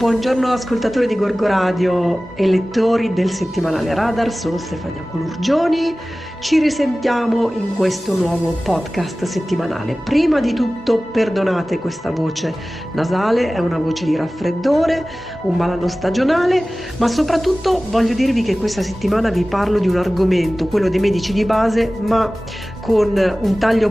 Buongiorno ascoltatori di Gorgo Radio e lettori del settimanale Radar, sono Stefania Colurgioni. Ci risentiamo in questo nuovo podcast settimanale. Prima di tutto perdonate questa voce nasale, è una voce di raffreddore, un malano stagionale, ma soprattutto voglio dirvi che questa settimana vi parlo di un argomento, quello dei medici di base, ma con un taglio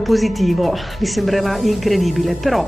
positivo. Vi sembrerà incredibile, però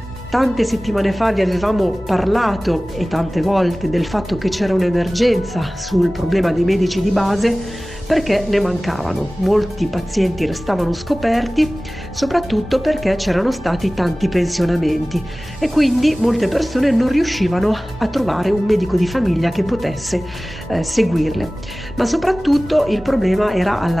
Tante settimane fa vi avevamo parlato e tante volte del fatto che c'era un'emergenza sul problema dei medici di base perché ne mancavano. Molti pazienti restavano scoperti, soprattutto perché c'erano stati tanti pensionamenti e quindi molte persone non riuscivano a trovare un medico di famiglia che potesse eh, seguirle. Ma soprattutto il problema era alla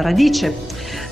radice.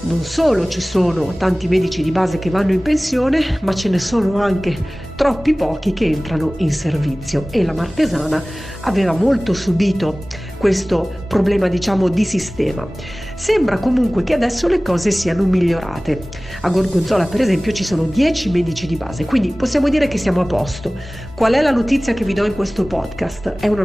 Non solo ci sono tanti medici di base che vanno in pensione, ma ce ne sono anche troppi pochi che entrano in servizio e la Martesana aveva molto subito questo problema diciamo di sistema. Sembra comunque che adesso le cose siano migliorate. A Gorgonzola per esempio ci sono 10 medici di base, quindi possiamo dire che siamo a posto. Qual è la notizia che vi do in questo podcast? È una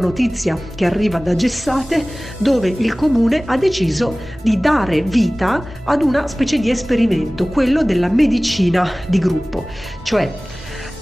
notizia che arriva da Gessate dove il comune ha deciso di dare vita ad una specie di esperimento, quello della medicina di gruppo, cioè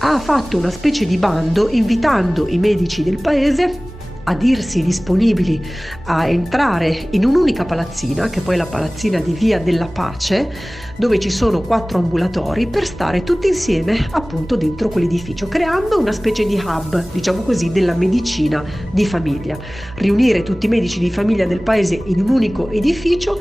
ha fatto una specie di bando invitando i medici del paese a dirsi disponibili a entrare in un'unica palazzina, che poi è la palazzina di Via della Pace, dove ci sono quattro ambulatori per stare tutti insieme appunto dentro quell'edificio, creando una specie di hub, diciamo così, della medicina di famiglia. Riunire tutti i medici di famiglia del paese in un unico edificio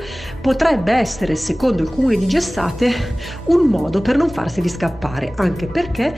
potrebbe essere, secondo il comune di Gessate, un modo per non farseli scappare, anche perché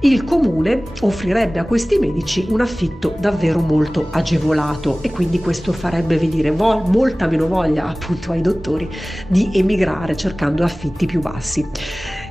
il comune offrirebbe a questi medici un affitto davvero molto agevolato e quindi questo farebbe venire vo- molta meno voglia appunto ai dottori di emigrare cercando affitti più bassi.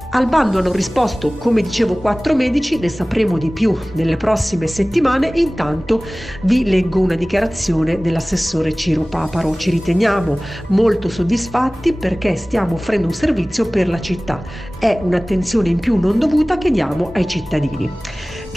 Al bando hanno risposto, come dicevo, quattro medici, ne sapremo di più nelle prossime settimane. Intanto vi leggo una dichiarazione dell'assessore Ciro Paparo. Ci riteniamo molto soddisfatti perché stiamo offrendo un servizio per la città. È un'attenzione in più non dovuta che diamo ai cittadini.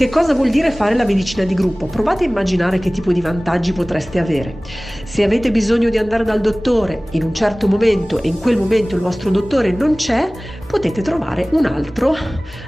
Che cosa vuol dire fare la medicina di gruppo? Provate a immaginare che tipo di vantaggi potreste avere. Se avete bisogno di andare dal dottore in un certo momento e in quel momento il vostro dottore non c'è, potete trovare un altro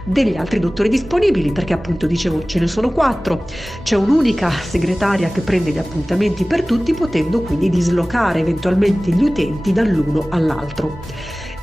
degli altri dottori disponibili, perché appunto dicevo ce ne sono quattro. C'è un'unica segretaria che prende gli appuntamenti per tutti, potendo quindi dislocare eventualmente gli utenti dall'uno all'altro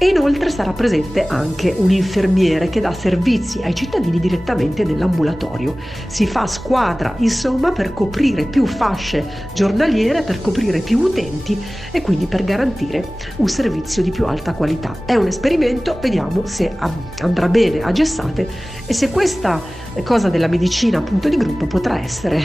e inoltre sarà presente anche un infermiere che dà servizi ai cittadini direttamente nell'ambulatorio. Si fa squadra insomma per coprire più fasce giornaliere, per coprire più utenti e quindi per garantire un servizio di più alta qualità. È un esperimento, vediamo se andrà bene a Gessate e se questa cosa della medicina appunto di gruppo potrà essere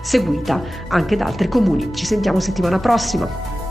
seguita anche da altri comuni. Ci sentiamo settimana prossima.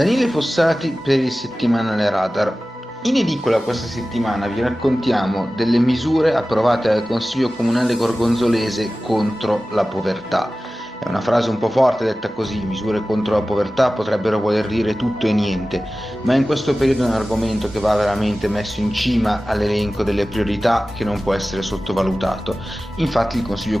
Daniele Fossati per il settimanale Radar. In edicola questa settimana vi raccontiamo delle misure approvate dal Consiglio Comunale Gorgonzolese contro la povertà. È una frase un po' forte detta così, misure contro la povertà potrebbero voler dire tutto e niente, ma in questo periodo è un argomento che va veramente messo in cima all'elenco delle priorità che non può essere sottovalutato. Infatti il Consiglio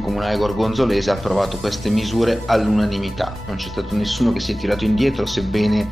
Comunale Gorgonzolese ha approvato queste misure all'unanimità, non c'è stato nessuno che si è tirato indietro, sebbene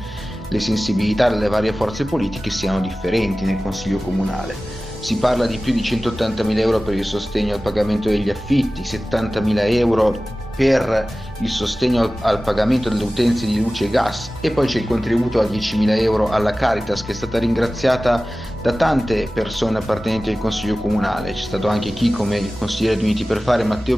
le sensibilità delle varie forze politiche siano differenti nel Consiglio Comunale. Si parla di più di 180.000 euro per il sostegno al pagamento degli affitti, 70.000 euro per il sostegno al pagamento delle utenze di luce e gas e poi c'è il contributo a 10.000 euro alla Caritas che è stata ringraziata da tante persone appartenenti al Consiglio Comunale. C'è stato anche chi come il consigliere di Uniti per Fare Matteo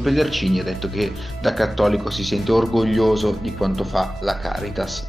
Pellercini ha detto che da cattolico si sente orgoglioso di quanto fa la Caritas.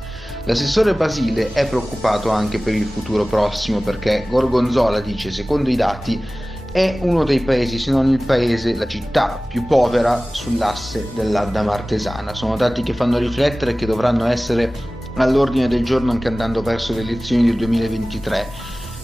L'assessore Basile è preoccupato anche per il futuro prossimo perché Gorgonzola dice secondo i dati è uno dei paesi, se non il paese, la città più povera sull'asse dell'Adda Martesana. Sono dati che fanno riflettere che dovranno essere all'ordine del giorno anche andando verso le elezioni del 2023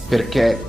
perché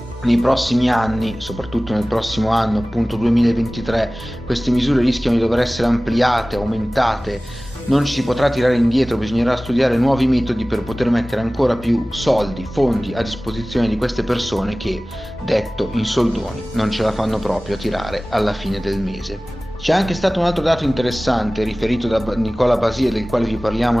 nei prossimi anni, soprattutto nel prossimo anno, appunto 2023, queste misure rischiano di dover essere ampliate, aumentate, non ci si potrà tirare indietro, bisognerà studiare nuovi metodi per poter mettere ancora più soldi, fondi a disposizione di queste persone che, detto in soldoni, non ce la fanno proprio a tirare alla fine del mese. C'è anche stato un altro dato interessante riferito da Nicola Basia, del quale vi parliamo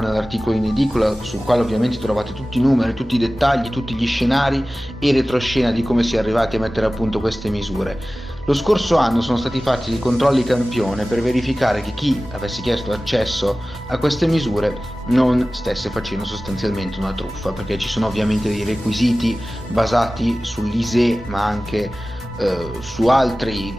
nell'articolo in edicola, sul quale ovviamente trovate tutti i numeri, tutti i dettagli, tutti gli scenari e retroscena di come si è arrivati a mettere a punto queste misure. Lo scorso anno sono stati fatti dei controlli campione per verificare che chi avesse chiesto accesso a queste misure non stesse facendo sostanzialmente una truffa, perché ci sono ovviamente dei requisiti basati sull'ISE ma anche eh, su altri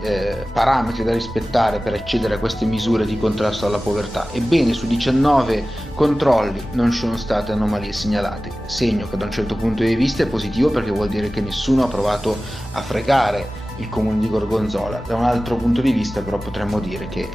eh, parametri da rispettare per accedere a queste misure di contrasto alla povertà. Ebbene, su 19 controlli non ci sono state anomalie segnalate, segno che da un certo punto di vista è positivo perché vuol dire che nessuno ha provato a fregare il comune di Gorgonzola. Da un altro punto di vista però potremmo dire che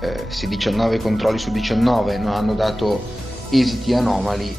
eh, se 19 controlli su 19 non hanno dato esiti anomali,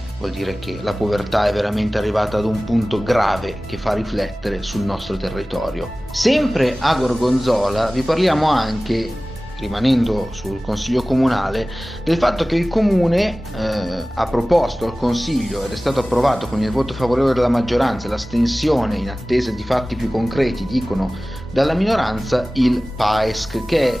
vuol dire che la povertà è veramente arrivata ad un punto grave che fa riflettere sul nostro territorio. Sempre a Gorgonzola vi parliamo anche rimanendo sul consiglio comunale, del fatto che il comune eh, ha proposto al consiglio ed è stato approvato con il voto favorevole della maggioranza l'astensione in attesa di fatti più concreti, dicono dalla minoranza, il PAESC, che è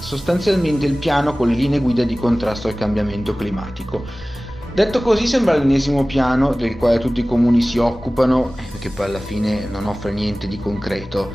sostanzialmente il piano con le linee guida di contrasto al cambiamento climatico. Detto così sembra l'ennesimo piano del quale tutti i comuni si occupano, che poi alla fine non offre niente di concreto.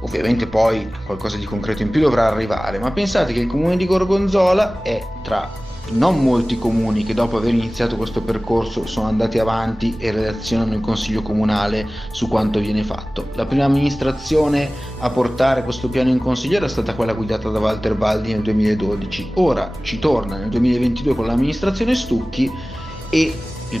Ovviamente poi qualcosa di concreto in più dovrà arrivare, ma pensate che il comune di Gorgonzola è tra non molti comuni che dopo aver iniziato questo percorso sono andati avanti e relazionano il consiglio comunale su quanto viene fatto. La prima amministrazione a portare questo piano in consiglio era stata quella guidata da Walter Baldi nel 2012. Ora ci torna nel 2022 con l'amministrazione Stucchi e il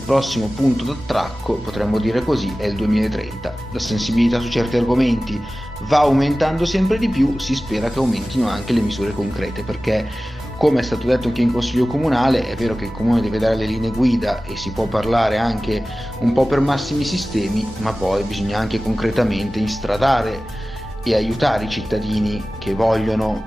prossimo punto d'attracco, potremmo dire così, è il 2030. La sensibilità su certi argomenti va aumentando sempre di più, si spera che aumentino anche le misure concrete, perché come è stato detto anche in Consiglio Comunale, è vero che il Comune deve dare le linee guida e si può parlare anche un po' per massimi sistemi, ma poi bisogna anche concretamente instradare e aiutare i cittadini che vogliono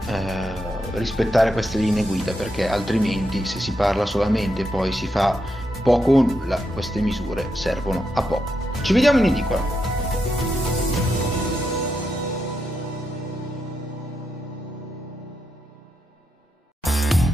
eh, rispettare queste linee guida, perché altrimenti se si parla solamente e poi si fa poco o nulla queste misure servono a poco. Ci vediamo in edicola.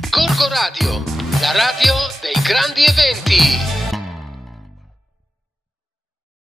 Corco Radio, la radio dei grandi eventi.